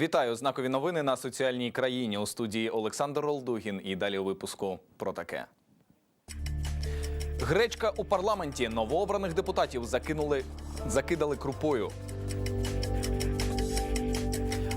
Вітаю знакові новини на соціальній країні у студії Олександр Олдугін. І далі у випуску про таке. Гречка у парламенті новообраних депутатів закинули, закидали крупою.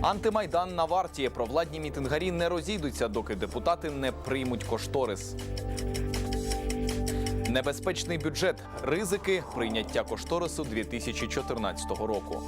Антимайдан на варті. Провладні мітингарі не розійдуться, доки депутати не приймуть кошторис. Небезпечний бюджет, ризики прийняття кошторису 2014 року.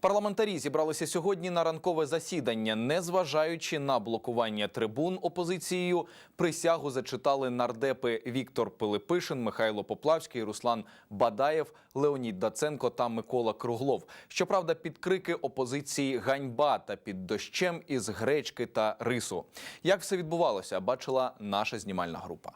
Парламентарі зібралися сьогодні на ранкове засідання. Незважаючи на блокування трибун опозицією, присягу зачитали нардепи Віктор Пилипишин, Михайло Поплавський, Руслан Бадаєв, Леонід Даценко та Микола Круглов. Щоправда, під крики опозиції ганьба та під дощем із гречки та рису. Як все відбувалося, бачила наша знімальна група.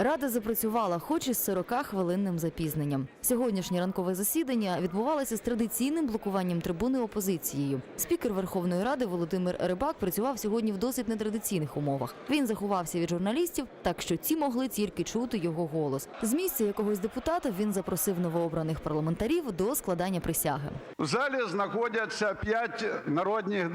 Рада запрацювала, хоч і з 40-хвилинним запізненням. Сьогоднішнє ранкове засідання відбувалося з традиційним блокуванням трибуни опозицією. Спікер Верховної Ради Володимир Рибак працював сьогодні в досить нетрадиційних умовах. Він заховався від журналістів, так що ці могли тільки чути його голос. З місця якогось депутата він запросив новообраних парламентарів до складання присяги. В залі знаходяться п'ять народних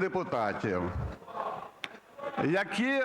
депутатів, які,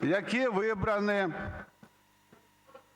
які вибрані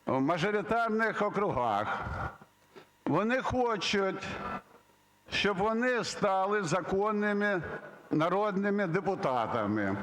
в мажоритарних округах. Вони хочуть, щоб вони стали законними народними депутатами.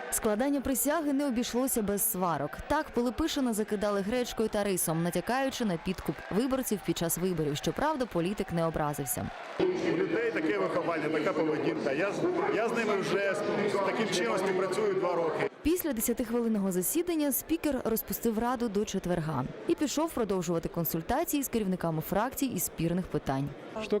Складання присяги не обійшлося без сварок. Так Пилипишина закидали гречкою та рисом, натякаючи на підкуп виборців під час виборів. Щоправда, політик не образився. У людей таке виховання, така поведінка. Я, з- я з ними вже з, таким чином співпрацюю два роки. Після 10-хвилинного засідання спікер розпустив раду до четверга і пішов продовжувати консультації з керівниками фракцій із спірних питань. Что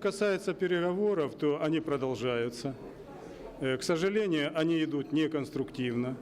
касается переговоров, то они продолжаются. Э, К сожалению, они идут неконструктивно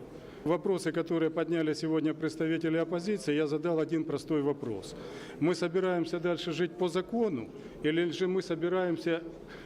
Вопросы, которые подняли сегодня представители оппозиции, я задал один простой вопрос. Мы собираемся дальше жить по закону или же мы собираемся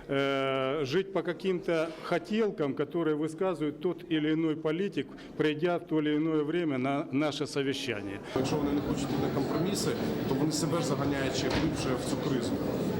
э, жить по каким-то хотелкам, которые высказывает тот или иной политик, придя в то или иное время на наше совещание? Якщо вони не хочуть йти на компроміси, то вони себе ж заганяють ще глибше в цю кризу.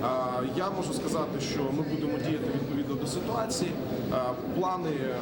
А, Я можу сказати, що ми будемо діяти відповідно до ситуації. А, Плани е,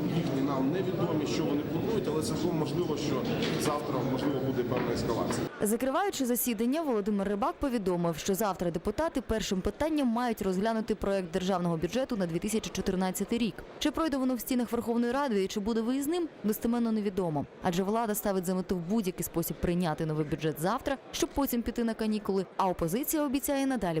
їхні нам невідомі, що вони планують, але цілком можливо, що завтра можливо буде певна ескалація. Закриваючи засідання, Володимир Рибак повідомив, що завтра депутати першим питанням мають розглянути проект державного бюджету на 2014 рік. Чи пройде воно в стінах Верховної Ради і чи буде виїзним, достеменно невідомо. Адже влада ставить за мету в будь-який спосіб прийняти новий бюджет завтра, щоб потім піти на канікули. А опозиція обіцяє надалі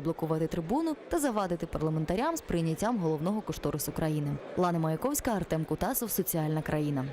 блокувати трибуну та завадити парламентарям з прийняттям головного кошторису країни. Лана Маяковська, Артем Кутасов, Соціальна країна.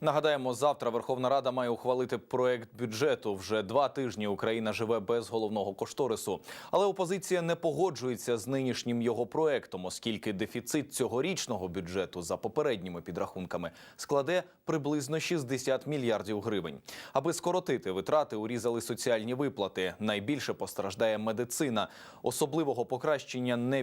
Нагадаємо, завтра Верховна Рада має ухвалити проект бюджету. Вже два тижні Україна живе без головного кошторису. Але опозиція не погоджується з нинішнім його проектом, оскільки дефіцит цьогорічного бюджету за попередніми підрахунками складе приблизно 60 мільярдів гривень. Аби скоротити витрати, урізали соціальні виплати. Найбільше постраждає медицина. Особливого покращення не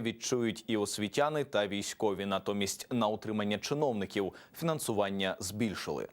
відчують і освітяни та військові. Натомість на утримання чиновників фінансування збільшили.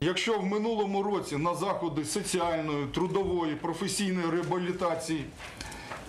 Якщо в минулому році на заходи соціальної, трудової, професійної реабілітації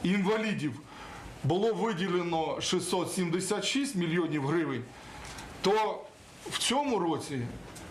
інвалідів було виділено 676 мільйонів гривень, то в цьому році,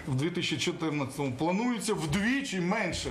в 2014-му, планується вдвічі менше,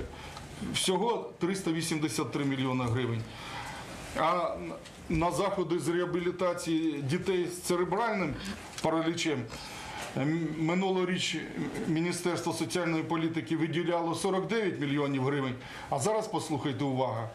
всього 383 мільйони гривень. А на заходи з реабілітації дітей з церебральним паралічем минулоріч Міністерство соціальної політики виділяло 49 мільйонів гривень, а зараз послухайте увага.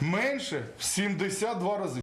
Менше в 72 рази.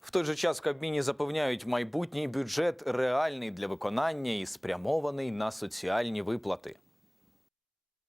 В той же час в Кабміні запевняють, майбутній бюджет реальний для виконання і спрямований на соціальні виплати.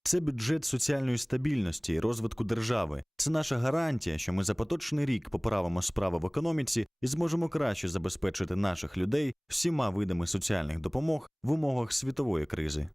Це бюджет соціальної стабільності і розвитку держави. Це наша гарантія, що ми за поточний рік поправимо справи в економіці і зможемо краще забезпечити наших людей всіма видами соціальних допомог в умовах світової кризи.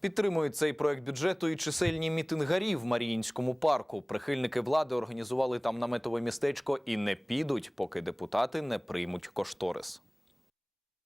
Підтримують цей проект бюджету і чисельні мітингарі в Маріїнському парку. Прихильники влади організували там наметове містечко і не підуть, поки депутати не приймуть кошторис.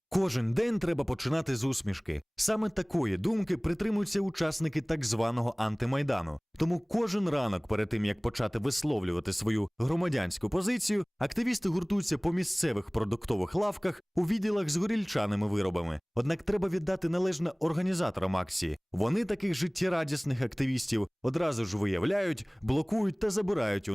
Кожен день треба починати з усмішки. Саме такої думки притримуються учасники так званого антимайдану. Тому кожен ранок, перед тим як почати висловлювати свою громадянську позицію, активісти гуртуються по місцевих продуктових лавках у відділах з горільчаними виробами. Однак треба віддати належне організаторам акції. Вони таких життєрадісних активістів одразу ж виявляють, блокують та забирають у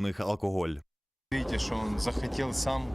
них алкоголь. Видите, что он захотел сам,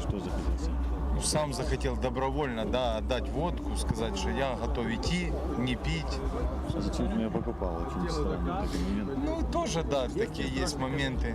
Що захотівся? Сам захотел добровольно, да, отдать водку, сказать, что я готов идти, не пить. Зачем меня покупал? Очень странный такой момент. Ну, тоже, да, такие есть моменты.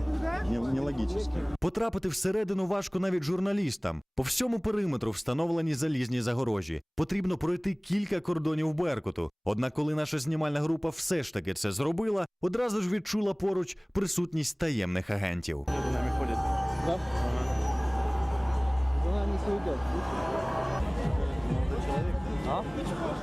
Не- Нелогический. Потрапити всередину важко навіть журналістам. По всьому периметру встановлені залізні загорожі. Потрібно пройти кілька кордонів Беркуту. Однак, коли наша знімальна група все ж таки це зробила, одразу ж відчула поруч присутність таємних агентів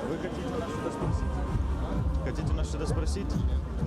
Вы хотите нас что-то спросить? Хотите нас что-то спросить?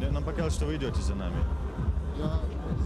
Да, Нам показалось, что вы идете за нами. Я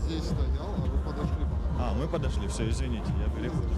здесь стоял, а вы подошли. А, мы подошли, все, извините, я перепутал.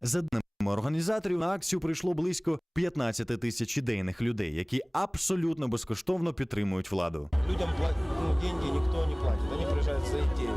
За даними організаторів, на акцію прийшло близько 15 тисяч ідейних людей, які абсолютно безкоштовно підтримують владу. Людям пла- ну, деньги никто не платит, они приезжают за идею.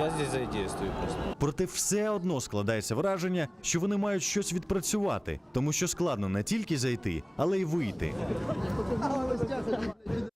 Я здесь за стою просто. Проте все одно складається враження, що вони мають щось відпрацювати, тому що складно не тільки зайти, але й вийти.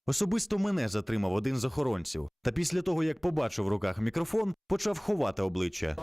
Особисто мене затримав один з охоронців, та після того, як побачив в руках мікрофон, почав ховати обличчя.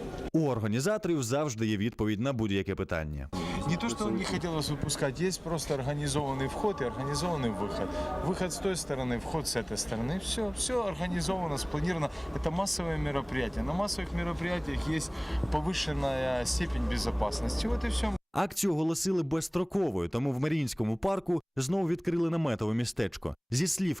У організаторів завжди є відповідь на будь-яке питання. Не то, что он не хотел вас выпускать, есть просто организованный вход и организованный выход. Выход с той стороны, вход с этой стороны. Все, все организовано, спланировано. Это массовое мероприятие. На массовых мероприятиях есть повышенная степень безопасности. Вот и все. Акцію оголосили безстроковою, тому в Маріїнському парку знову відкрили наметове містечко. Зі слів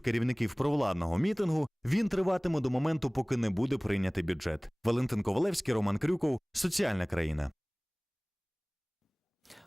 керівників провладного мітингу, він триватиме до моменту, поки не буде прийнятий бюджет. Валентин Ковалевський, Роман Крюков, Соціальна країна.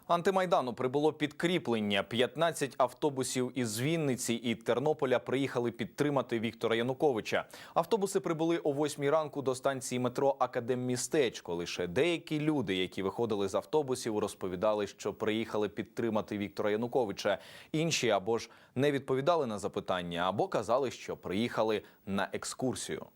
Антимайдану прибуло підкріплення. 15 автобусів із Вінниці і Тернополя приїхали підтримати Віктора Януковича. Автобуси прибули о 8 ранку до станції метро Академмістечко. Лише деякі люди, які виходили з автобусів, розповідали, що приїхали підтримати Віктора Януковича. Інші або ж не відповідали на запитання, або казали, що приїхали на екскурсію.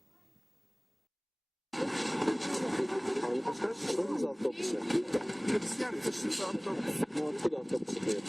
Ну, откуда автобусы приехали?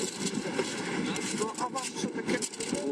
А вам що таке?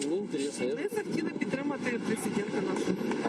Ну, интересно. Я, Ми захотіли підтримати президента нашого. а,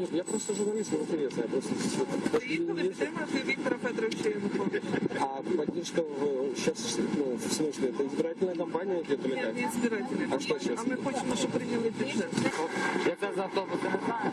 нет, я просто журналист, мне интересно. Я просто... Приїхали підтримати Віктора Федоровича Януковича. А поддержка в, сейчас, ну, в смысле, это избирательная кампания где-то или Ні, как? не збирательна А що кампанія, щас? а ми хочемо, щоб прийняли бюджет. Яка за автобуси не знаю.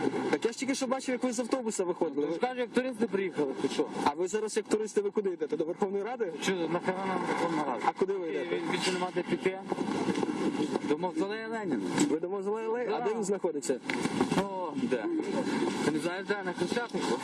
що бачив, як ви з автобуса виходили. Ви кажу, як туристи приїхали, ти що? А ви зараз як туристи ви куди йдете? До Верховної Ради? Що, на нам Верховна Рада? А куди ви йдете? Більше не мати піти. До Мавзолея Леніна. Ви до Мавзолея Леніна? А де він знаходиться? О, де? Ти не знаєш, де? На Хрещатику?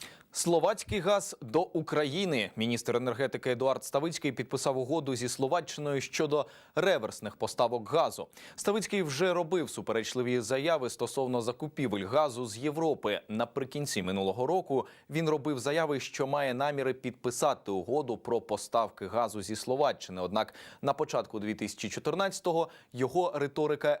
Словацький газ до України. Міністр енергетики Едуард Ставицький підписав угоду зі Словаччиною щодо реверсних поставок газу. Ставицький вже робив суперечливі заяви стосовно закупівель газу з Європи. Наприкінці минулого року він робив заяви, що має наміри підписати угоду про поставки газу зі Словаччини. Однак на початку 2014-го його риторика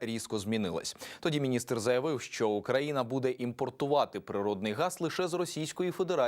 різко змінилась. Тоді міністр заявив, що Україна буде імпортувати природний газ лише з Російської Федерації,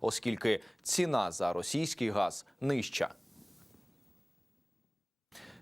оскільки ціна за російський газ нижча.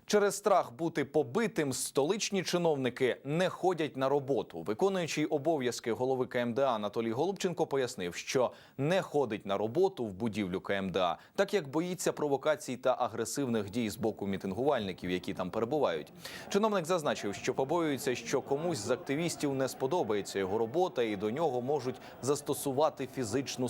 Через страх бути побитим столичні чиновники не ходять на роботу. Виконуючий обов'язки голови КМДА Анатолій Голубченко пояснив, що не ходить на роботу в будівлю КМДА, так як боїться провокацій та агресивних дій з боку мітингувальників, які там перебувають. Чиновник зазначив, що побоюється, що комусь з активістів не сподобається його робота, і до нього можуть застосувати фізичну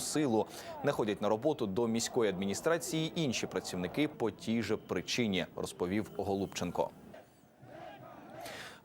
силу. Не ходять на роботу до міської адміністрації інші працівники по тій же причині, розповів Голубченко.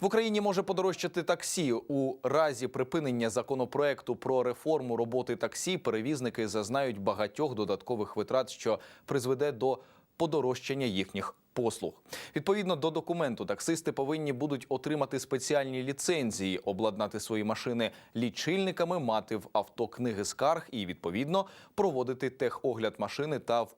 В Україні може подорожчати таксі у разі припинення законопроекту про реформу роботи таксі. Перевізники зазнають багатьох додаткових витрат, що призведе до подорожчання їхніх послуг. Відповідно до документу, таксисти повинні будуть отримати спеціальні ліцензії, обладнати свої машини лічильниками, мати в авто книги скарг і відповідно проводити техогляд машини та в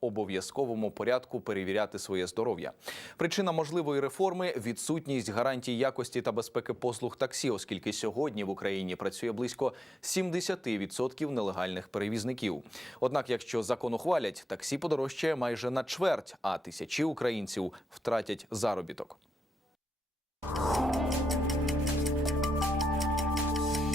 обов'язковому порядку перевіряти своє здоров'я. Причина можливої реформи відсутність гарантій якості та безпеки послуг таксі, оскільки сьогодні в Україні працює близько 70% нелегальних перевізників. Однак, якщо закон ухвалять, таксі подорожчає майже на чверть, а тисячі українців втратять заробіток.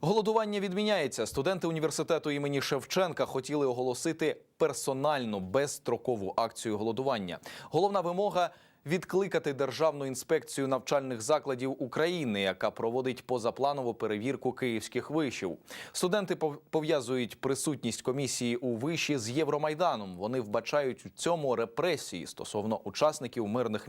Голодування відміняється. Студенти університету імені Шевченка хотіли оголосити персональну безстрокову акцію голодування. Головна вимога відкликати Державну інспекцію навчальних закладів України, яка проводить позапланову перевірку київських вишів. Студенти пов'язують присутність комісії у виші з Євромайданом. Вони вбачають у цьому репресії стосовно учасників мирних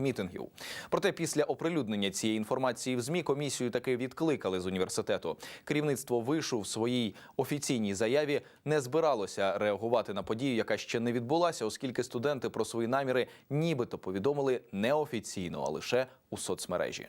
мітингів. Проте після оприлюднення цієї інформації в змі комісію таки відкликали з університету. Керівництво вишу в своїй офіційній заяві не збиралося реагувати на подію, яка ще не відбулася, оскільки студенти про свої наміри нібито повідомили неофіційно, а лише у соцмережі.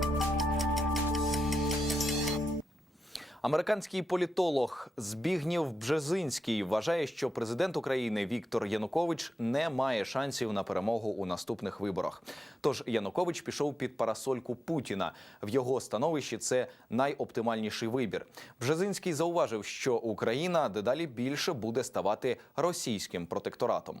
Американський політолог Збігнів Бжезинський вважає, що президент України Віктор Янукович не має шансів на перемогу у наступних виборах. Тож Янукович пішов під парасольку Путіна. В його становищі це найоптимальніший вибір. Бжезинський зауважив, що Україна дедалі більше буде ставати російським протекторатом.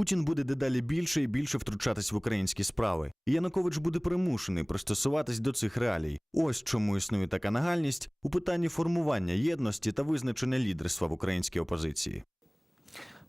Путін буде дедалі більше і більше втручатись в українські справи. І Янукович буде примушений пристосуватись до цих реалій. Ось чому існує така нагальність у питанні формування єдності та визначення лідерства в українській опозиції.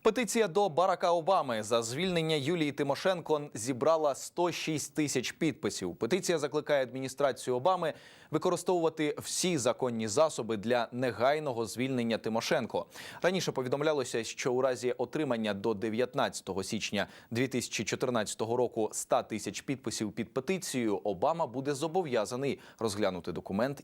Петиція до Барака Обами за звільнення Юлії Тимошенко зібрала 106 тисяч підписів. Петиція закликає адміністрацію Обами використовувати всі законні засоби для негайного звільнення Тимошенко. Раніше повідомлялося, що у разі отримання до 19 січня 2014 року 100 тисяч підписів під петицією, Обама буде зобов'язаний розглянути документ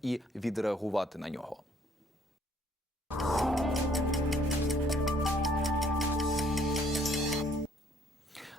і відреагувати на нього.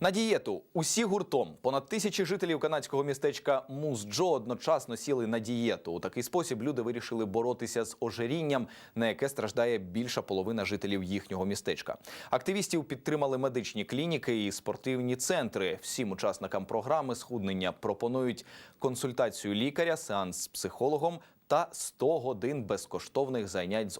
На дієту усі гуртом понад тисячі жителів канадського містечка Мус-Джо одночасно сіли на дієту. У такий спосіб люди вирішили боротися з ожирінням, на яке страждає більша половина жителів їхнього містечка. Активістів підтримали медичні клініки і спортивні центри. Всім учасникам програми схуднення пропонують консультацію лікаря, сеанс з психологом. Та 100 годин безкоштовних занять з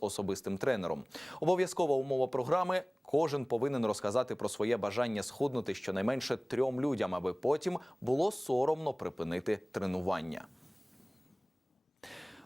особистим тренером. Обов'язкова умова програми: кожен повинен розказати про своє бажання схуднути щонайменше трьом людям, аби потім було соромно припинити тренування.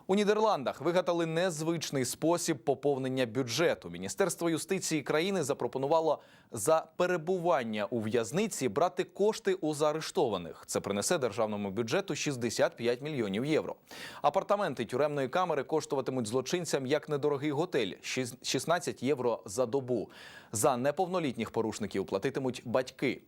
У Нідерландах вигадали незвичний спосіб поповнення бюджету. Міністерство юстиції країни запропонувало за перебування у в'язниці брати кошти у заарештованих. Це принесе державному бюджету 65 мільйонів євро. Апартаменти тюремної камери коштуватимуть злочинцям як недорогий готель 16 євро за добу. За неповнолітніх порушників платитимуть батьки.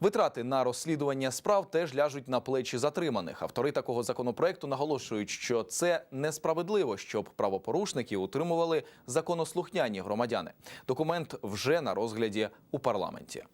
Витрати на розслідування справ теж ляжуть на плечі затриманих. Автори такого законопроекту наголошують, що це несправедливо, щоб правопорушники утримували законослухняні громадяни. Документ вже на розгляді у парламенті.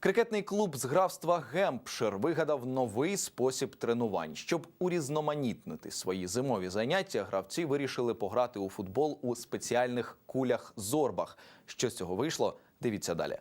Крикетний клуб з графства Гемпшир вигадав новий спосіб тренувань. Щоб урізноманітнити свої зимові заняття, гравці вирішили пограти у футбол у спеціальних кулях-зорбах. Що з цього вийшло? Дивіться далі.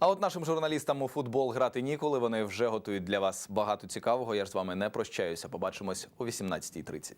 А от нашим журналістам у футбол грати ніколи. Вони вже готують для вас багато цікавого. Я ж з вами не прощаюся. Побачимось о 18.30.